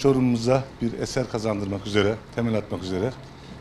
Çorum'umuza bir eser kazandırmak üzere, temel atmak üzere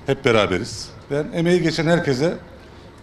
hep beraberiz. Ben emeği geçen herkese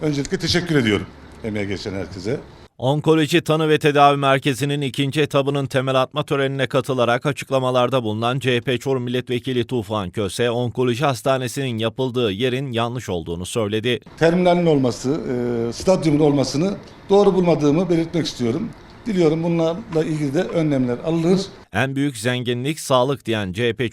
öncelikle teşekkür ediyorum. Emeği geçen herkese. Onkoloji Tanı ve Tedavi Merkezi'nin ikinci etabının temel atma törenine katılarak açıklamalarda bulunan CHP Çorum Milletvekili Tufan Köse, Onkoloji Hastanesi'nin yapıldığı yerin yanlış olduğunu söyledi. Terminalin olması, e, stadyumun olmasını doğru bulmadığımı belirtmek istiyorum. Diliyorum bunlarla ilgili de önlemler alınır. En büyük zenginlik sağlık diyen CHP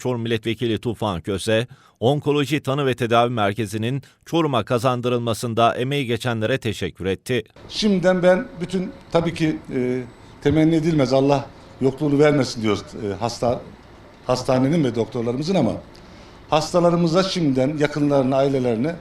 Çorum Milletvekili Tufan Köse, Onkoloji Tanı ve Tedavi Merkezi'nin Çorum'a kazandırılmasında emeği geçenlere teşekkür etti. Şimdiden ben bütün tabii ki e, temenni edilmez Allah yokluğunu vermesin diyoruz e, hasta hastanenin ve doktorlarımızın ama hastalarımıza şimdiden yakınlarına ailelerine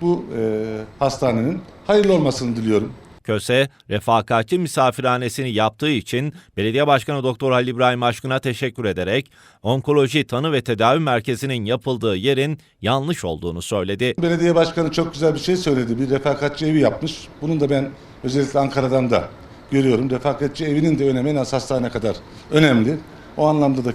bu e, hastanenin hayırlı olmasını diliyorum. Köse, refakatçi misafirhanesini yaptığı için Belediye Başkanı Doktor Halil İbrahim Aşkın'a teşekkür ederek Onkoloji Tanı ve Tedavi Merkezi'nin yapıldığı yerin yanlış olduğunu söyledi. Belediye başkanı çok güzel bir şey söyledi. Bir refakatçi evi yapmış. Bunun da ben özellikle Ankara'dan da görüyorum. Refakatçi evinin de önemi en az hastane kadar önemli. O anlamda da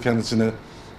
kendisine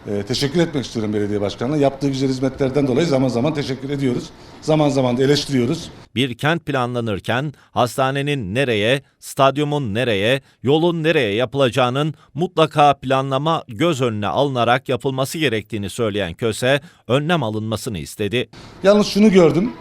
e, teşekkür etmek istiyorum belediye başkanına. Yaptığı güzel hizmetlerden dolayı zaman zaman teşekkür ediyoruz. Zaman zaman da eleştiriyoruz. Bir kent planlanırken hastanenin nereye, stadyumun nereye, yolun nereye yapılacağının mutlaka planlama göz önüne alınarak yapılması gerektiğini söyleyen Köse, önlem alınmasını istedi. Yalnız şunu gördüm.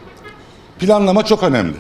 Planlama çok önemli.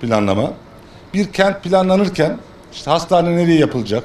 Planlama. Bir kent planlanırken işte hastane nereye yapılacak?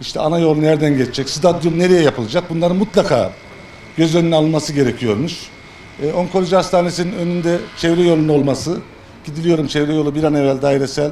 İşte ana yol nereden geçecek? Stadyum nereye yapılacak? Bunların mutlaka göz önüne alınması gerekiyormuş. E, Onkoloji Hastanesi'nin önünde çevre yolunun olması ki diliyorum çevre yolu bir an evvel dairesel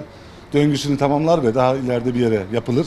döngüsünü tamamlar ve daha ileride bir yere yapılır.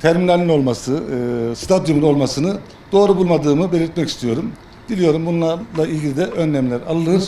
Terminalin olması, e, stadyumun olmasını doğru bulmadığımı belirtmek istiyorum. Diliyorum bunlarla ilgili de önlemler alınır.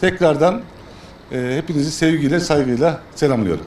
Tekrardan e, hepinizi sevgiyle, saygıyla selamlıyorum.